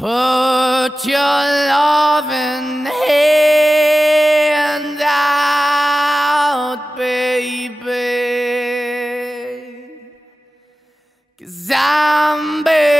Put your loving hand out, baby. Cause I'm begging.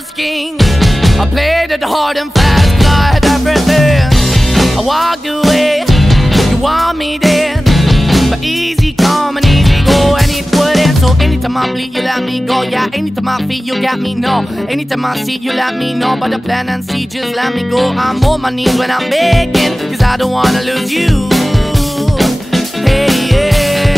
Was king, I played it hard and fast, I had everything. I walked away, you want me then, but easy come and easy go, and it wouldn't. So anytime I bleed, you let me go. Yeah, anytime I feel, you got me. No, anytime I see, you let me know. But the plan and see, just let me go. I'm on my knees when I'm begging, cause I don't wanna lose you.